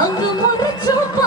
Aldım orada çok